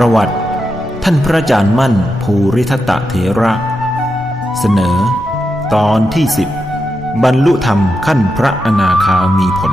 ประวัติ ท่านพระอาจารย์มั่นภูริทัตตะเถระ เสนอ ตอนที่สิบบรรลุธรรมขั้นพระอนาคามีผล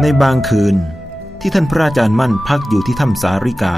ในบางคืนที่ท่านพระอาจารย์มั่นพักอยู่ที่ถ้ำสาริกา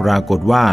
ปรากฏว่า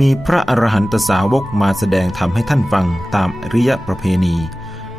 มีพระอรหันตสาวกมาแสดงธรรมให้ท่านฟังตามอริยประเพณี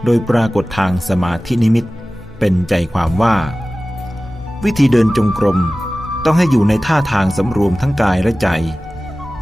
โดยปรากฏทางสมาธินิมิต เป็นใจความว่า วิธีเดินจงกรม ต้องให้อยู่ในท่าทางสำรวมทั้งกายและใจ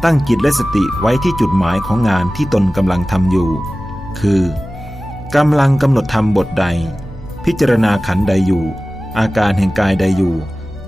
ตั้งจิตและสติไว้ที่จุดหมายของงานที่ตนกำลังทำอยู่ คือกำลังกำหนดทำบทใด พิจารณาขันใดอยู่ อาการแห่งกายใดอยู่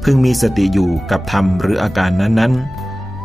พึงมีสติอยู่กับธรรมหรืออาการนั้นๆ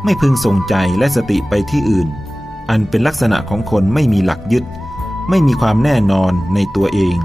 ไม่พึงส่งใจและสติไปที่อื่น อันเป็นลักษณะของคนไม่มีหลักยึด ไม่มีความแน่นอนในตัวเอง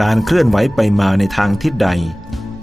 การเคลื่อนไหวไปมาในทางทิศใด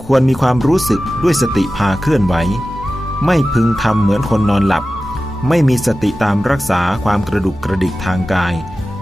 ควรมีความรู้สึกด้วยสติพาเคลื่อนไหว ไม่พึงทำเหมือนคนนอนหลับ ไม่มีสติตามรักษาความกระดุกกระดิกทางกาย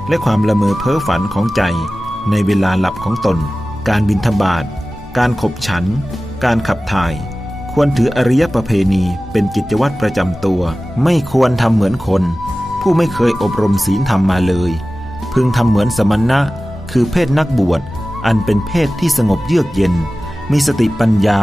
และความละเมอเพ้อฝันของใจ ในเวลาหลับของตน การบินทบาทการขบฉัน การขับถ่าย ควรถืออริยประเพณีเป็นกิจวัตรประจำตัว ไม่ควรทำเหมือนคน ผู้ไม่เคยอบรมศีลธรรมมาเลย พึงทำเหมือนสมณะ คือเพศนักบวช อันเป็นเพศที่สงบเยือกเย็น มีสติปัญญา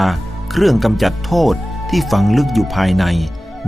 เครื่องกำจัดโทษที่ฝังลึกอยู่ภายใน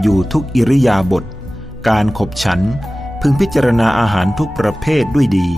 อยู่ทุกอิริยาบถการขบฉัน พึงพิจารณาอาหารทุกประเภทด้วยดี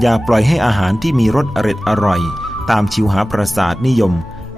อย่าปล่อยให้อาหารที่มีรสอร็ดอร่อย ตามชิวหาประสาทนิยม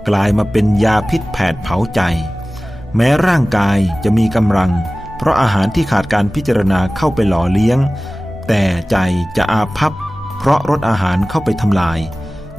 กลายมาเป็นยาพิษแผดเผาใจ แม้ร่างกายจะมีกำลัง เพราะอาหารที่ขาดการพิจารณาเข้าไปหล่อเลี้ยง แต่ใจจะอาภัพเพราะรสอาหารเข้าไปทำลาย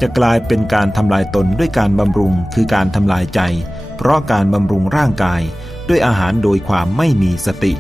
จะกลายเป็นการทำลายตนด้วยการบำรุงคือการทำลายใจ เพราะการบำรุงร่างกายด้วยอาหารโดยความไม่มีสติ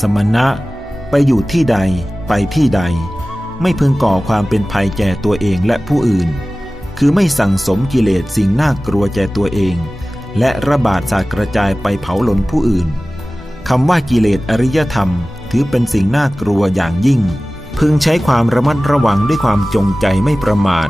สมณะ ไปอยู่ที่ใดไปที่ใด ไม่พึงก่อความเป็นภัยแก่ตัวเองและผู้อื่น คือไม่สั่งสมกิเลสสิ่งน่ากลัวแก่ตัวเอง และระบาดสากระจายไปเผาหลนผู้อื่นคำว่ากิเลสอริยธรรม ถือเป็นสิ่งน่ากลัวอย่างยิ่ง พึงใช้ความระมัดระวังด้วยความจงใจไม่ประมาท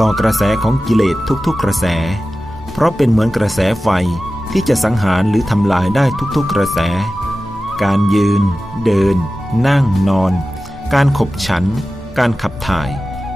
ต่อกระแสของกิเลสทุกๆกระแส เพราะเป็นเหมือนกระแสไฟที่จะสังหารหรือทำลายได้ทุกๆกระแส การยืน เดิน นั่งนอน การขบฉัน การขับถ่าย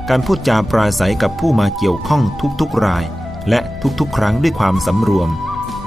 การพูดจาปราศัยกับผู้มาเกี่ยวข้องทุกๆราย และทุกๆ ครั้งด้วยความสำรวม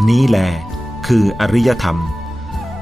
นี้แล คืออริยธรรม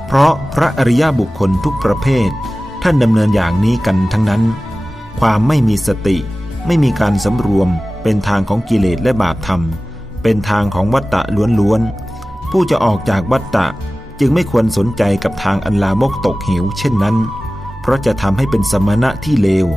เพราะพระอริยบุคคลทุกประเภท ท่านดำเนินอย่างนี้กันทั้งนั้น ความไม่มีสติ ไม่มีการสำรวม เป็นทางของกิเลสและบาปธรรม เป็นทางของวัตตะล้วนๆผู้จะออกจากวัตตะ จึงไม่ควรสนใจกับทางอันลามกตกเหวเช่นนั้น เพราะจะทำให้เป็นสมณะที่เลว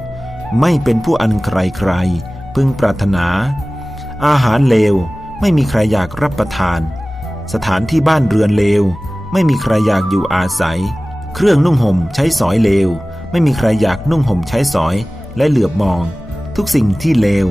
ไม่เป็นผู้อันใครใครพึงปรารถนา อาหารเลวไม่มีใครอยากรับประทาน สถานที่บ้านเรือนเลว ไม่มีใครอยากอยู่อาศัย เครื่องนุ่งห่มใช้สอยเลว ไม่มีใครอยากนุ่งห่มใช้สอยและเหลือบมอง ทุกสิ่งที่เลว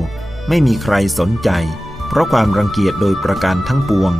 ไม่มีใครสนใจ เพราะความรังเกียจโดยประการทั้งปวง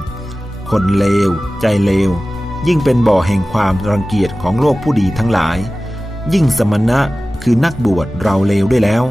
คนเลว ใจเลว ยิ่งเป็นบ่อแห่งความรังเกียจของโลกผู้ดีทั้งหลาย ยิ่งสมณะคือนักบวชเราเลวด้วยแล้ว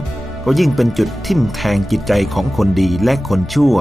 ก็ยิ่งเป็นจุดทิ่มแทงจิตใจของคนดีและคนชั่ว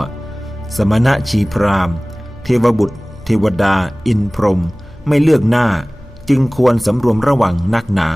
สมณะชีพรามเทวบุตร เทวดา อินพรหมไม่เลือกหน้าจึงควรสำรวมระวังนักหนา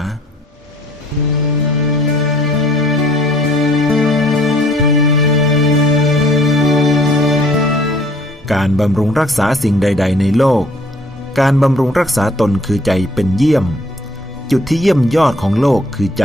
การบำรุงรักษาสิ่งใด ๆ ในโลก การบำรุงรักษาตนคือใจเป็นเยี่ยม จุดที่เยี่ยมยอดของโลกคือใจ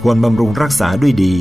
ควรบำรุงรักษาด้วยดี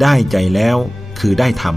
ได้ใจแล้วคือได้ธรรม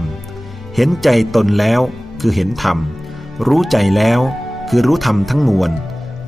เห็นใจตนแล้วคือเห็นธรรม รู้ใจแล้วคือรู้ธรรมทั้งมวล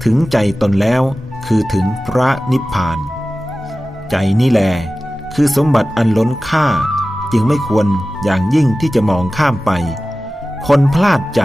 ถึงใจตนแล้วคือถึงพระนิพพาน ใจนี่แหลคือสมบัติอันล้นค่า จึงไม่ควรอย่างยิ่งที่จะมองข้ามไป คนพลาดใจ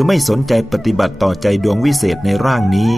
คือไม่สนใจปฏิบัติต่อใจดวงวิเศษในร่างนี้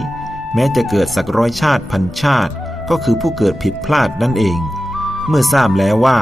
แม้จะเกิดสักร้อยชาติพันชาติ ก็คือผู้เกิดผิดพลาดนั่นเอง เมื่อทราบแล้วว่า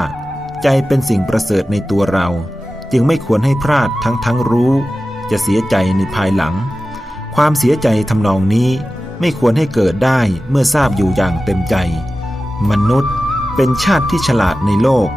ใจเป็นสิ่งประเสริฐในตัวเรา จึงไม่ควรให้พลาดทั้งทั้งรู้ จะเสียใจในภายหลัง ความเสียใจทำนองนี้ไม่ควรให้เกิดได้เมื่อทราบอยู่อย่างเต็มใจ มนุษย์เป็นชาติที่ฉลาดในโลก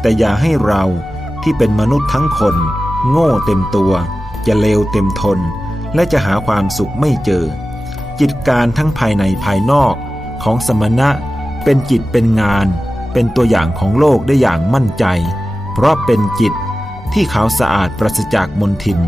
แต่อย่าให้เราที่เป็นมนุษย์ทั้งคน โง่เต็มตัว จะเลวเต็มทน และจะหาความสุขไม่เจอ จิตการทั้งภายในภายนอกของสมณะเป็นจิตเป็นงาน เป็นตัวอย่างของโลกได้อย่างมั่นใจ เพราะเป็นจิตที่ขาวสะอาดปราศจากมลทิน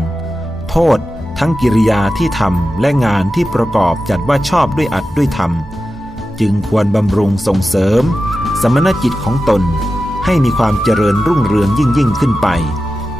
โทษทั้งกิริยาที่ทำและงานที่ประกอบจัดว่าชอบด้วยอัดด้วยธรรม จึงควรบำรุงส่งเสริม สมณจิตของตนให้มีความเจริญรุ่งเรืองยิ่งยิ่งขึ้นไป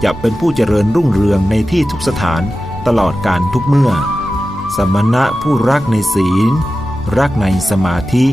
จะเป็นผู้เจริญรุ่งเรืองในที่ทุกสถานตลอดการทุกเมื่อ สมณะผู้รักในศีล รักในสมาธิ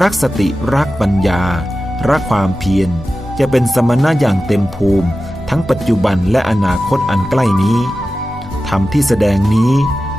รักสติรักปัญญา รักความเพียร จะเป็นสมณะอย่างเต็มภูมิ ทั้งปัจจุบันและอนาคตอันใกล้นี้ธรรมที่แสดงนี้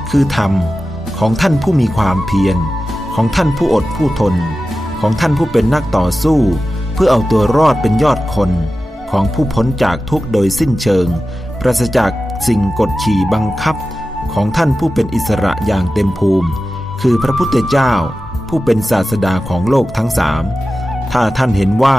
คือธรรมของท่านผู้มีความเพียร ของท่านผู้อดผู้ทน ของท่านผู้เป็นนักต่อสู้ เพื่อเอาตัวรอดเป็นยอดคน ของผู้พ้นจากทุกข์โดยสิ้นเชิง ปราศจากสิ่งกดขี่บังคับของท่านผู้เป็นอิสระอย่างเต็มภูมิ คือพระพุทธเจ้า ผู้เป็นศาสดาของโลกทั้งสามถ้าท่านเห็นว่า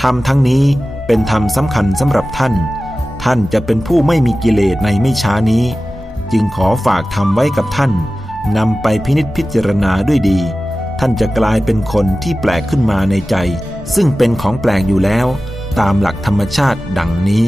ธรรมทั้งนี้เป็นธรรมสำคัญสำหรับท่าน ท่านจะเป็นผู้ไม่มีกิเลสในไม่ช้านี้ จึงขอฝากธรรมไว้กับท่านนำไปพินิจพิจารณาด้วยดี ท่านจะกลายเป็นคนที่แปลกขึ้นมาในใจ ซึ่งเป็นของแปลกอยู่แล้ว ตามหลักธรรมชาติดังนี้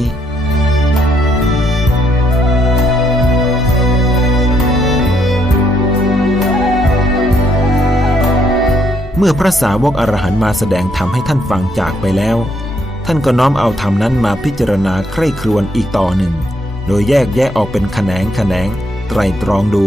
เมื่อพระสาวกอรหันมาแสดงธรรมให้ท่านฟังจากไปแล้ว ท่านก็น้อมเอาธรรมนั้นมาพิจารณาใคร่ครวญอีกต่อหนึ่ง โดยแยกแยะออกเป็นแขนงแขนง ไตรตรองดู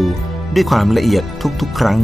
ด้วยความละเอียดทุกๆ ครั้ง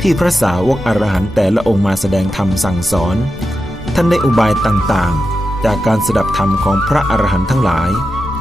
ที่พระสาวกอรหันแต่ละองค์มาแสดงธรรมสั่งสอน ท่านได้อุบายต่างๆ จากการสดับธรรมของพระอรหันต์ทั้งหลาย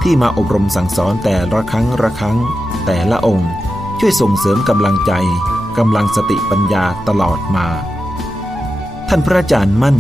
ที่มาอบรมสั่งสอนแต่ละครั้งละครั้ง แต่ละองค์ ช่วยส่งเสริมกำลังใจกำลังสติปัญญาตลอดมา ท่านพระอาจารย์มั่น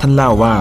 ท่านเล่าว่า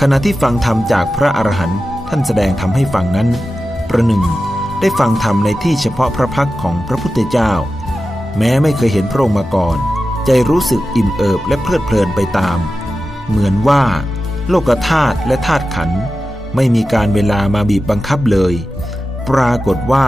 ขณะที่ฟังธรรมจากพระอรหันต์ท่านแสดงธรรมให้ฟังนั้น ประหนึ่งได้ฟังธรรมในที่เฉพาะพระพักของพระพุทธเจ้า แม้ไม่เคยเห็นพระองค์มาก่อน ใจรู้สึกอิ่มเอิบและเพลิดเพลินไปตาม เหมือนว่า โลกธาตุและธาตุขันไม่มีการเวลามาบีบบังคับเลย ปรากฏว่า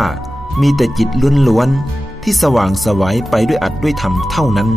มีแต่จิตล้วนๆที่สว่างสวัยไปด้วยอัดด้วยธรรมเท่านั้น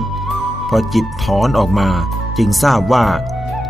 พอจิตถอนออกมาจึงทราบว่า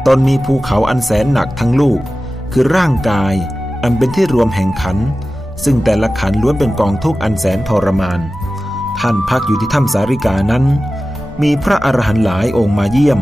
ตนมีภูเขาอันแสนหนักทั้งลูก คือร่างกายอันเป็นที่รวมแห่งขัน ซึ่งแต่ละขันล้วนเป็นกองทุกข์อันแสนทรมาน ท่านพักอยู่ที่ถ้ำสาริกานั้น มีพระอรหันต์หลายองค์มาเยี่ยม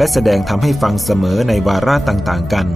และแสดงทำให้ฟังเสมอในวาระต่างๆกัน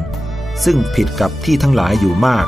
ซึ่งผิดกับที่ทั้งหลายอยู่มาก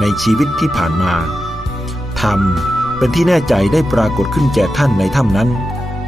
ในชีวิตที่ผ่านมา ธรรมเป็นที่แน่ใจได้ปรากฏขึ้นแก่ท่านในถ้ำนั้น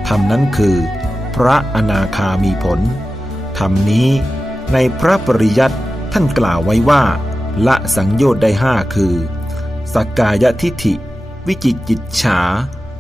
ธรรมนั้นคือ พระอนาคามีผล ธรรมนี้ในพระปริยัติท่านกล่าวไว้ว่า ละสังโยชน์ได้ห้าคือ สักกายทิฐิ วิจิกิจฉา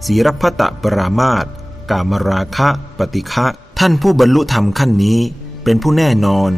ศีรพตะปรามาตกามราคะปฏิฆะ ท่านผู้บรรลุธรรมขั้นนี้เป็นผู้แน่นอน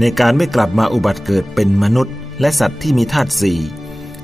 ในการไม่กลับมาอุบัติเกิดเป็นมนุษย์ และสัตว์ที่มีธาตุสี่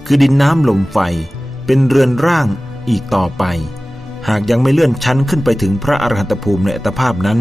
คือดินน้ำลมไฟ เป็นเรือนร่างอีกต่อไป หากยังไม่เลื่อนชั้นขึ้นไปถึงพระอรหันตภูมิในอัตภาพนั้น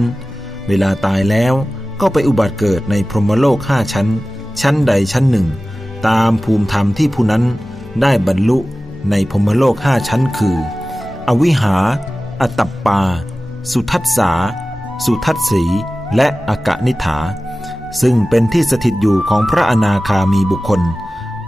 เวลาตายแล้วก็ไปอุบัติเกิดในพรหมโลกห้าชั้น ชั้นใดชั้นหนึ่ง ตามภูมิธรรมที่ผู้นั้นได้บรรลุในพรหมโลกห้าชั้นคือ อวิหา อัตตปปาสุทัสสา สุทัสสีและอากะนิฐา ซึ่งเป็นที่สถิตอยู่ของพระอนาคามีบุคคล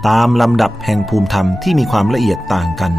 ตามลำดับแห่งภูมิธรรมที่มีความละเอียดต่างกัน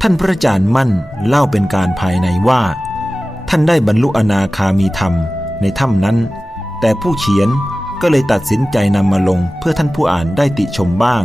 ท่านพระอาจารย์มั่นเล่าเป็นการภายในว่า ท่านได้บรรลุอนาคามีธรรมในถ้ำนั้น แต่ผู้เขียนก็เลยตัดสินใจนำมาลงเพื่อท่านผู้อ่านได้ติชมบ้าง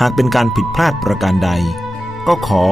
หากเป็นการผิดพลาดประการใด ก็ขอ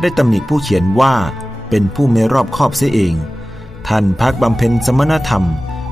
ได้ตำหนิผู้เขียนว่าเป็นผู้ไม่รอบคอบเสียเอง ท่านพักบำเพ็ญสมณธรรม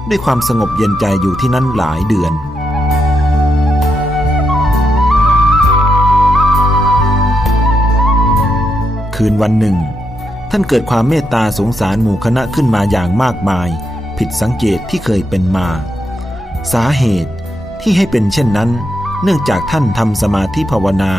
ด้วยความสงบเย็นใจอยู่ที่นั่นหลายเดือน คืนวันหนึ่ง ท่านเกิดความเมตตาสงสารหมู่คณะขึ้นมาอย่างมากมาย ผิดสังเกตที่เคยเป็นมา สาเหตุที่ให้เป็นเช่นนั้น เนื่องจากท่านทำสมาธิภาวนา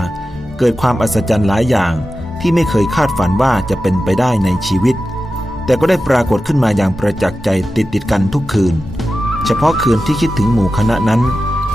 เกิดความอัศจรรย์หลายอย่างที่ไม่เคยคาดฝันว่าจะเป็นไปได้ในชีวิต แต่ก็ได้ปรากฏขึ้นมาอย่างประจักษ์ใจติดติดกันทุกคืน เฉพาะคืนที่คิดถึงหมู่คณะนั้น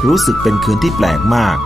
รู้สึกเป็นคืนที่แปลกมาก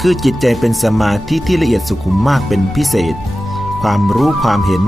คือจิตใจเป็นสมาธิที่ละเอียดสุขุมมากเป็นพิเศษ ความรู้ความเห็น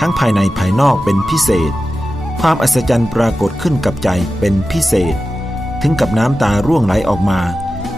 ทั้งภายในภายนอกเป็นพิเศษ ความอัศจรรย์ปรากฏขึ้นกับใจเป็นพิเศษ ถึงกับน้ำตาร่วงไหลออกมา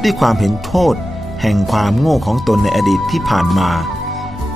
ด้วยความเห็นโทษ แห่งความโง่ของตนในอดีตที่ผ่านมา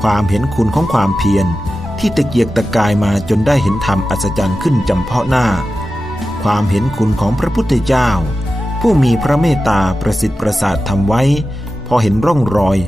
ความเห็นคุณของความเพียร ที่ตะเกียกตะกายมาจนได้เห็นธรรมอัศจรรย์ขึ้นจำเพาะหน้า ความเห็นคุณของพระพุทธเจ้า ผู้มีพระเมตตาประสิทธิ์ประสาททำไว้ พอเห็นร่องรอย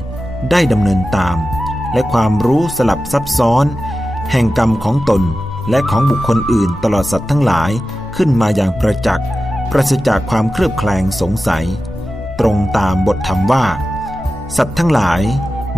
ได้ดำเนินตาม และความรู้สลับซับซ้อน แห่งกรรมของตนและของบุคคลอื่นตลอดสัตว์ทั้งหลายขึ้นมาอย่างประจักษ์ปราศจากความเคลือบแคลงสงสัย ตรงตามบทธรรมว่า สัตว์ทั้งหลาย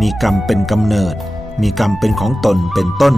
มีกรรมเป็นกำเนิด มีกรรมเป็นของตนเป็นต้น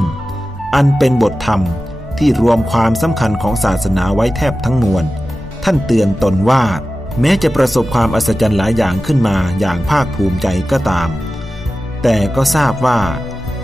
อันเป็นบทธรรมที่รวมความสำคัญของศาสนาไว้แทบทั้งมวล ท่านเตือนตนว่า แม้จะประสบความอัศจรรย์หลายอย่างขึ้นมาอย่างภาคภูมิใจก็ตาม แต่ก็ทราบว่า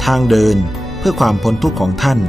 ทางเดินเพื่อความพ้นทุกข์ของท่าน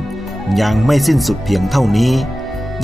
ยังไม่สิ้นสุดเพียงเท่านี้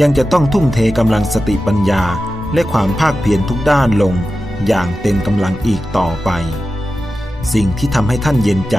ยังจะต้องทุ่มเทกำลังสติปัญญาและความภาคเพียรทุกด้านลงอย่างเต็มกำลังอีกต่อไป สิ่งที่ทำให้ท่านเย็นใจ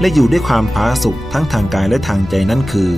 และอยู่ด้วยความผาสุกทั้งทางกายและทางใจนั่นคือ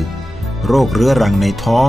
โรคเรื้อรังในท้อง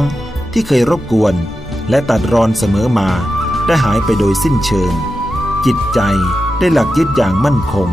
ที่เคยรบกวน และตัดรอนเสมอมาได้หายไปโดยสิ้นเชิง จิตใจได้หลักยึดอย่างมั่นคง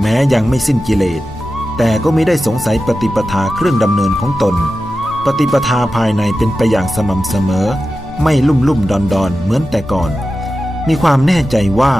แม้ยังไม่สิ้นกิเลส แต่ก็ไม่ได้สงสัยปฏิปทาเครื่องดำเนินของตน ปฏิปทาภายในเป็นไปอย่างสม่ำเสมอ ไม่ลุ่มลุ่มดอนดอนเหมือนแต่ก่อน มีความแน่ใจว่า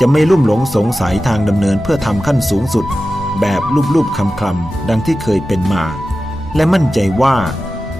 จะไม่ลุ่มหลงสงสัยทางดำเนินเพื่อทำขั้นสูงสุด แบบลูบๆคำๆดังที่เคยเป็นมา และมั่นใจว่า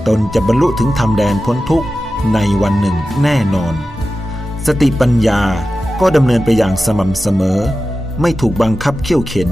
ตนจะบรรลุถึงธรรมแดนพ้นทุกข์ในวันหนึ่งแน่นอน สติปัญญาก็ดำเนินไปอย่างสม่ำเสมอ ไม่ถูกบังคับเขี่ยวเข็น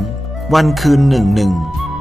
วันคืนหนึ่งหนึ่ง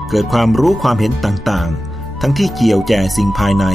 เกิดความรู้ความเห็นต่างๆ ทั้งที่เกี่ยวแก่สิ่งภายใน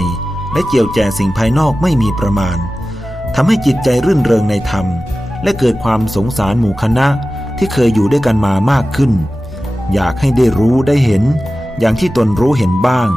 และเกี่ยวแก่สิ่งภายนอกไม่มีประมาณทำให้จิตใจรื่นเริงในธรรม และเกิดความสงสารหมู่คณะที่เคยอยู่ด้วยกันมามากขึ้น อยากให้ได้รู้ได้เห็น อย่างที่ตนรู้เห็นบ้าง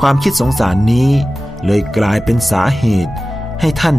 ความคิดสงสารนี้ เลยกลายเป็นสาเหตุ ให้ท่าน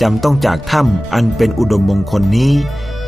จำต้องจากถ้ำอันเป็นอุดมมงคลนี้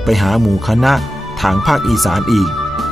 ไปหาหมู่คณะทางภาคอีสานอีก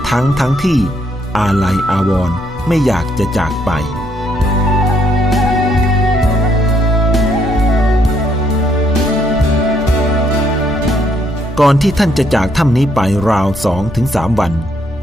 ทั้งทั้งที่อาลัยอาวรไม่อยากจะจากไปก่อนที่ท่านจะจากถ้ำนี้ไปราวสองถึงสามวัน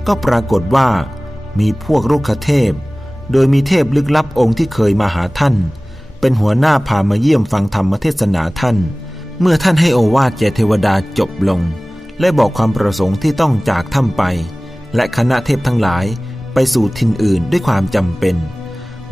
ก็ปรากฏว่า มีพวกรุกขเทพ โดยมีเทพลึกลับองค์ที่เคยมาหาท่าน เป็นหัวหน้าพามาเยี่ยมฟังธรรมเทศนาท่าน เมื่อท่านให้โอวาทแก่เทวดาจบลง และบอกความประสงค์ที่ต้องจากถ้ำไป และคณะเทพทั้งหลายไปสู่ทินอื่นด้วยความจำเป็น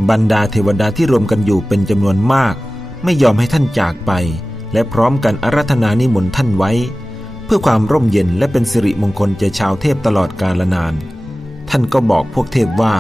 บรรดาเทวดาที่รวมกันอยู่เป็นจำนวนมาก ไม่ยอมให้ท่านจากไป และพร้อมกันอารัธนานิมนต์ท่านไว้ เพื่อความร่มเย็นและเป็นสิริมงคลแก่ชาวเทพตลอดกาลนาน ท่านก็บอกพวกเทพว่า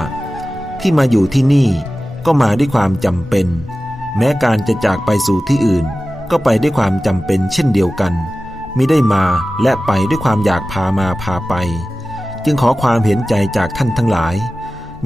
ที่มาอยู่ที่นี่ก็มาด้วยความจำเป็น แม้การจะจากไปสู่ที่อื่น ก็ไปด้วยความจำเป็นเช่นเดียวกันมิได้มาและไปด้วยความอยากพามาพาไป จึงขอความเห็นใจจากท่านทั้งหลาย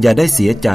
อย่าได้เสียใจ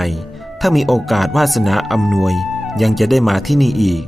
ถ้ามีโอกาสวาสนาอำนวยยังจะได้มาที่นี่อีก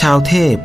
ชาวเทพ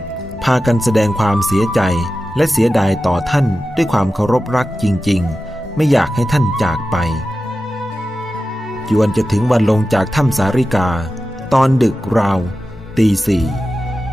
พากันแสดงความเสียใจ และเสียดายต่อท่านด้วยความเคารพรักจริง ๆ ไม่อยากให้ท่านจากไป จวนจะถึงวันลงจากถ้ำสาริกา ตอนดึกราวตีสี่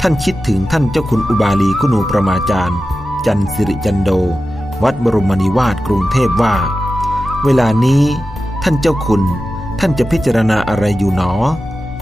ท่านคิดถึงท่านเจ้าคุณอุบาลีคุนูประมาจารย์ จันสิริจันโด วัดบรมนิวาสกรุงเทพว่า เวลานี้ท่านเจ้าคุณท่านจะพิจารณาอะไรอยู่หนอ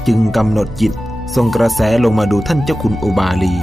จึงกำหนดจิตส่งกระแสลงมาดูท่านเจ้าคุณอุบาลี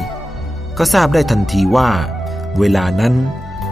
ก็ทราบได้ทันทีว่า เวลานั้น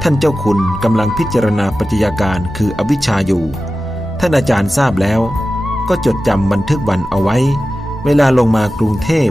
ท่านเจ้าคุณกำลังพิจารณาปัจจัยการคืออวิชชาอยู่ ท่านอาจารย์ทราบแล้ว ก็จดจำบันทึกวันเอาไว้ เวลาลงมากรุงเทพ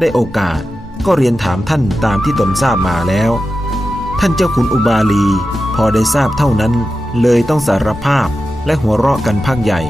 ได้โอกาสก็เรียนถามท่านตามที่ตนทราบมาแล้ว ท่านเจ้าคุณอุบาลี พอได้ทราบเท่านั้น เลยต้องสารภาพและหัวเราะกันภาคใหญ่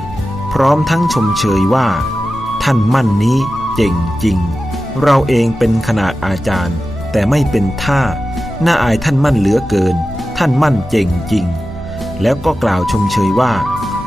พร้อมทั้งชมเชยว่า ท่านมั่นนี้เจ๋งจริง เราเองเป็นขนาดอาจารย์ แต่ไม่เป็นท่า น่าอายท่านมั่นเหลือเกิน ท่านมั่นเจ๋งจริง แล้วก็กล่าวชมเชยว่า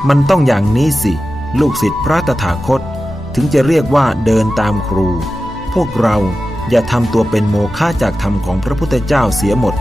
มันต้องอย่างนี้สิ ลูกศิษย์พระตถาคต ถึงจะเรียกว่าเดินตามครู พวกเราอย่าทำตัวเป็นโมฆะจากธรรมของพระพุทธเจ้าเสียหมด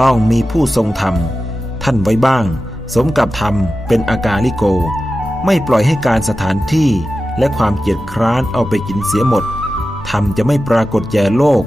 ต้องมีผู้ทรงธรรม ท่านไว้บ้าง สมกับธรรมเป็นอากาลิโก ไม่ปล่อยให้การสถานที่และความเกียจคร้านเอาไปกินเสียหมดธรรมจะไม่ปรากฏแก่โลก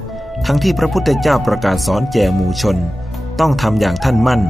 ทั้งที่พระพุทธเจ้าประกาศสอนแก่หมู่ชน ต้องทำอย่างท่านมั่น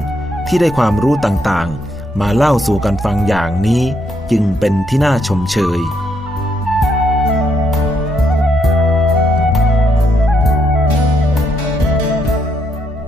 ที่ได้ความรู้ต่างๆ มาเล่าสู่กันฟังอย่างนี้จึงเป็นที่น่าชมเชย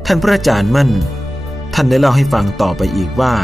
ท่านพระอาจารย์มั่น ท่านได้เล่าให้ฟังต่อไปอีกว่า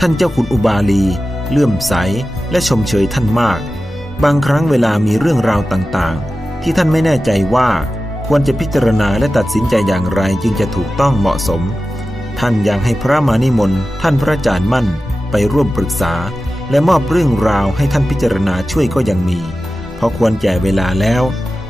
ท่านเจ้าคุณอุบาลี เลื่อมใสและชมเชยท่านมาก บางครั้งเวลามีเรื่องราวต่างๆ ที่ท่านไม่แน่ใจว่า ควรจะพิจารณาและตัดสินใจอย่างไรจึงจะถูกต้องเหมาะสม ท่านยังให้พระมานิมนต์ท่านพระอาจารย์มั่น ไปร่วมปรึกษา และมอบเรื่องราวให้ท่านพิจารณาช่วยก็ยังมี พอควรแก่เวลาแล้ว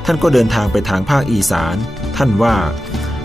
ท่านก็เดินทางไปทางภาคอีสาน ท่านว่า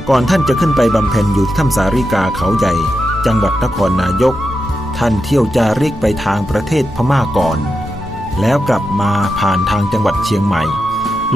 ก่อนท่านจะขึ้นไปบำเพ็ญอยู่ที่ถ้ำสาริกาเขาใหญ่ จังหวัดนครนายก ท่านเที่ยวจาริกไปทางประเทศพม่าก่อน แล้วกลับมาผ่านทางจังหวัดเชียงใหม่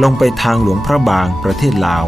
ลงไปทางหลวงพระบางประเทศลาว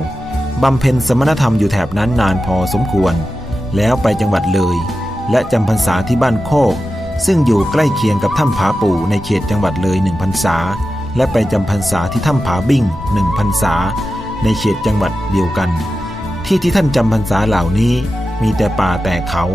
บำเพ็ญสมณธรรมอยู่แถบนั้นนานพอสมควร แล้วไปจังหวัดเลย และจำพรรษาที่บ้านโคก ซึ่งอยู่ใกล้เคียงกับถ้ำผาปู่ในเขตจังหวัดเลยหนึ่งพรรษา และไปจำพรรษาที่ถ้ำผาบิ้งหนึ่งพรรษา ในเขตจังหวัดเดียวกัน ที่ที่ท่านจำพรรษาเหล่านี้ มีแต่ป่าแต่เขา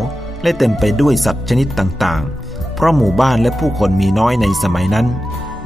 และเต็มไปด้วยสัตว์ชนิดต่างๆ เพราะหมู่บ้านและผู้คนมีน้อยในสมัยนั้น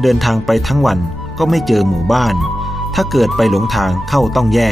เดินทางไปทั้งวัน ก็ไม่เจอหมู่บ้าน ถ้าเกิดไปหลงทางเข้าต้องแย่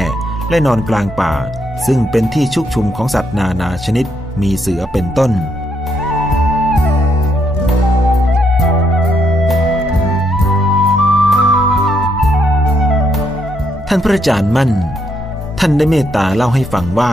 และนอนกลางป่า ซึ่งเป็นที่ชุกชุมของสัตว์นานาชนิดมีเสือเป็นต้น ท่านพระอาจารย์มั่น ท่านได้เมตตาเล่าให้ฟังว่า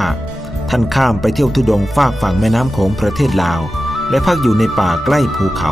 ท่านข้ามไปเที่ยวทุดงฝากฝั่งแม่น้ำโขงประเทศลาว และพักอยู่ในป่าใกล้ภูเขา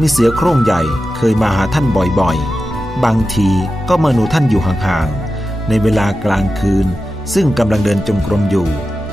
มีเสือโคร่งใหญ่เคยมาหาท่านบ่อยๆ บางทีก็มาหนูท่านอยู่ห่างๆ ในเวลากลางคืน ซึ่งกำลังเดินจงกรมอยู่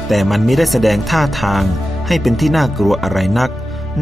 แต่มันไม่ได้แสดงท่าทางให้เป็นที่น่ากลัวอะไรนัก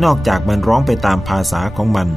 นอกจากมันร้องไปตามภาษาของมัน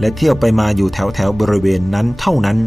และเที่ยวไปมาอยู่แถวแถวๆบริเวณนั้นเท่านั้น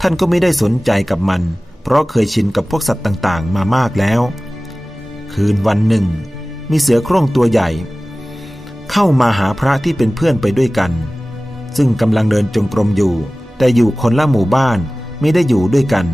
ท่านก็ไม่ได้สนใจกับมัน เพราะเคยชินกับพวกสัตว์ต่างๆ มามากแล้ว คืนวันหนึ่ง มีเสือโคร่งตัวใหญ่ เข้ามาหาพระที่เป็นเพื่อนไปด้วยกัน ซึ่งกำลังเดินจงกรมอยู่ แต่อยู่คนละหมู่บ้านไม่ได้อยู่ด้วยกัน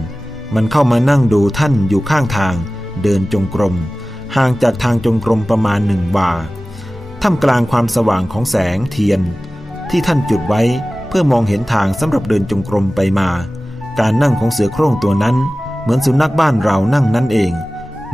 มันเข้ามานั่งดูท่านอยู่ข้างทาง เดินจงกรม ห่างจากทางจงกรมประมาณหนึ่งวาท่ามกลางความสว่างของแสงเทียน ที่ท่านจุดไว้เพื่อมองเห็นทางสำหรับเดินจงกรมไปมา การนั่งของเสือโคร่งตัวนั้น เหมือนสุนัขบ้านเรานั่งนั่นเอง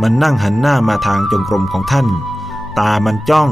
มันนั่งหันหน้ามาทางจงกรมของท่าน ตามันจ้อง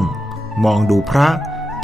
มองดูพระ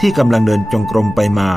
ที่กำลังเดินจงกรมไปมา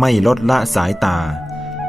ไม่ลดละสายตา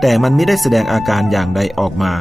แต่มันไม่ได้แสดงอาการอย่างใดออกมา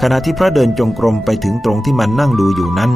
ขณะที่พระเดินจงกรมไปถึงตรงที่มันนั่งดูอยู่นั้น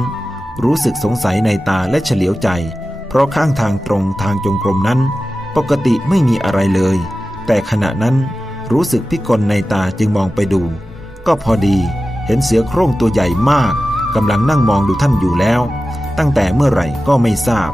รู้สึกสงสัยในตาและเฉลียวใจ เพราะข้างทางตรงทางจงกรมนั้น ปกติไม่มีอะไรเลย แต่ขณะนั้นรู้สึกพิกลในตาจึงมองไปดู ก็พอดีเห็นเสือโคร่งตัวใหญ่มากกำลังนั่งมองดูท่านอยู่แล้ว ตั้งแต่เมื่อไหร่ก็ไม่ทราบ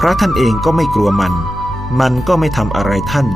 พระท่านเองก็ไม่กลัวมัน มันก็ไม่ทำอะไรท่าน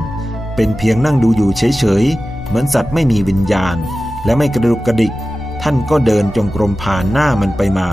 เป็นเพียงนั่งดูอยู่เฉยๆ เหมือนสัตว์ไม่มีวิญญาณ และไม่กระดุกกระดิก ท่านก็เดินจงกรมผ่านหน้ามันไปมา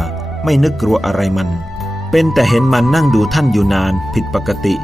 ไม่นึกกลัวอะไรมัน เป็นแต่เห็นมันนั่งดูท่านอยู่นานผิดปกติ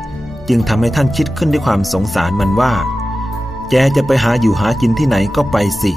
จึงทำให้ท่านคิดขึ้นด้วยความสงสารมันว่า แกจะไปหาอยู่หากินที่ไหนก็ไปสิ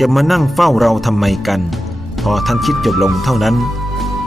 จะมานั่งเฝ้าเราทำไมกัน พอท่านคิดจบลงเท่านั้น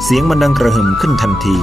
เสียงมันดังกระหึ่มขึ้นทันที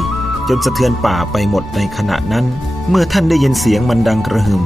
จนสะเทือนป่าไปหมดในขณะนั้น เมื่อท่านได้ยินเสียงมันดังกระหึ่ม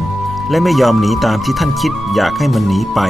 และไม่ยอมหนีตามที่ท่านคิดอยากให้มันหนีไป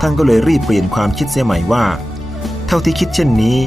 ท่านก็เลยรีบเปลี่ยนความคิดเสียใหม่ว่า เท่าที่คิดเช่นนี้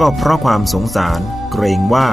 ก็เพราะความสงสาร เกรงว่า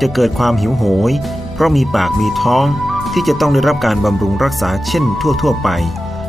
จะเกิดความหิวโหย เพราะมีปากมีท้องที่จะต้องได้รับการบำรุงรักษาเช่นทั่ว ๆ ไป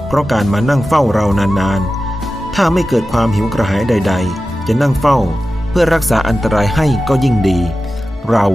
เพราะการมานั่งเฝ้าเรานานๆ ถ้าไม่เกิดความหิวกระหายใด ๆ จะนั่งเฝ้า เพื่อรักษาอันตรายให้ก็ยิ่งดี เรา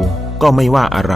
ก็ไม่ว่าอะไร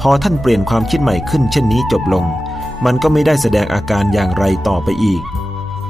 พอท่านเปลี่ยนความคิดใหม่ขึ้นเช่นนี้จบลง มันก็ไม่ได้แสดงอาการอย่างไรต่อไปอีก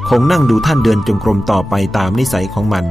คงนั่งดูท่านเดินจงกรมต่อไปตามนิสัยของมัน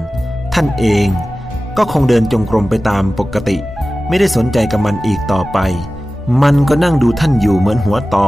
ท่านเองก็คงเดินจงกรมไปตามปกติ ไม่ได้สนใจกับมันอีกต่อไป มันก็นั่งดูท่านอยู่เหมือนหัวต่อ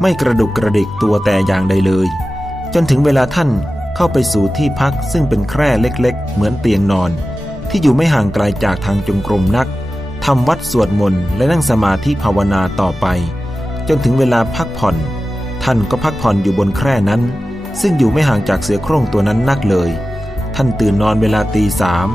ไม่กระดุกกระดิกตัวแต่อย่างใดเลย จนถึงเวลาท่านเข้าไปสู่ที่พักซึ่งเป็นแคร่เล็กๆ เหมือนเตียงนอน ที่อยู่ไม่ห่างไกลจากทางจงกรมนักทำวัดสวดมนต์และนั่งสมาธิภาวนาต่อไป จนถึงเวลาพักผ่อน ท่านก็พักผ่อนอยู่บนแคร่นั้น ซึ่งอยู่ไม่ห่างจากเสือโคร่งตัวนั้นนักเลย ท่านตื่นนอนเวลาตีสาม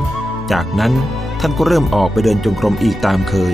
จากนั้นท่านก็เริ่มออกไปเดินจงกรมอีกตามเคย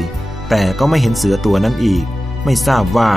แต่ก็ไม่เห็นเสือตัวนั้นอีก ไม่ทราบว่า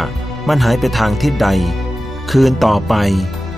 มันหายไปทางทิศใด คืนต่อไป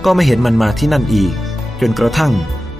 ก็ไม่เห็นมันมาที่นั่นอีก จนกระทั่ง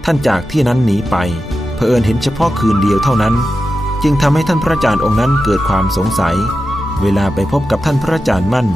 ท่านจากที่นั้นหนีไปเผอิญเห็นเฉพาะคืนเดียวเท่านั้น จึงทำให้ท่านพระอาจารย์องค์นั้นเกิดความสงสัย เวลาไปพบกับท่านพระอาจารย์มั่น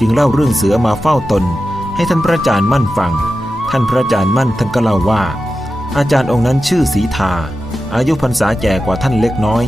จึงเล่าเรื่องเสือมาเฝ้าตน ให้ท่านพระอาจารย์มั่นฟัง ท่านพระอาจารย์มั่นท่านก็เล่าว่า อาจารย์องค์นั้นชื่อสีทา อายุพรรษาแก่กว่าท่านเล็กน้อย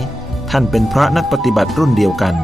ท่านเป็นพระนักปฏิบัติรุ่นเดียวกัน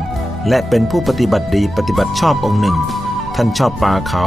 และเป็นผู้ปฏิบัติดีปฏิบัติชอบองค์หนึ่ง ท่านชอบป่าเขา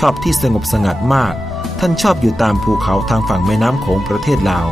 ชอบที่สงบสงัดมาก ท่านชอบอยู่ตามภูเขาทางฝั่งแม่น้ำโขงประเทศลาว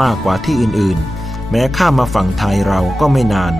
มากกว่าที่อื่นๆ แม้ข้ามมาฝั่งไทยเราก็ไม่นาน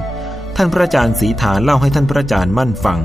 ท่านพระอาจารย์ศรีฐานเล่าให้ท่านพระอาจารย์มั่นฟัง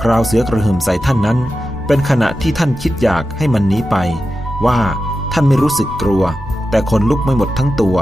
คราวเสือกระหึ่มใส่ท่านนั้น เป็นขณะที่ท่านคิดอยากให้มันหนีไป ว่าท่านไม่รู้สึกกลัว แต่ขนลุกไม่หมดทั้งตัว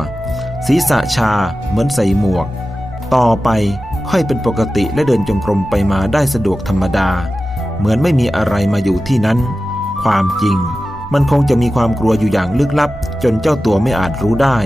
ศีรษะชาเหมือนใส่หมวก ต่อไปค่อยเป็นปกติและเดินจงกรมไปมาได้สะดวกธรรมดา เหมือนไม่มีอะไรมาอยู่ที่นั้น ความจริง มันคงจะมีความกลัวอยู่อย่างลึกลับ จนเจ้าตัวไม่อาจรู้ได้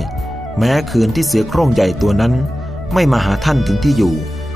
แม้คืนที่เสือโคร่งใหญ่ตัวนั้น ไม่มาหาท่านถึงที่อยู่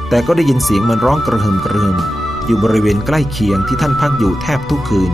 แต่ก็ได้ยินเสียงมันร้องกระหึ่มกระหึ่มอยู่บริเวณใกล้เคียงที่ท่านพักอยู่แทบทุกคืน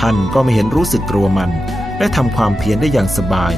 ท่านก็ไม่เห็นรู้สึกกลัวมัน และทำความเพียรได้อย่างสบาย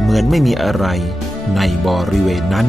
เหมือนไม่มีอะไรในบริเวณนั้น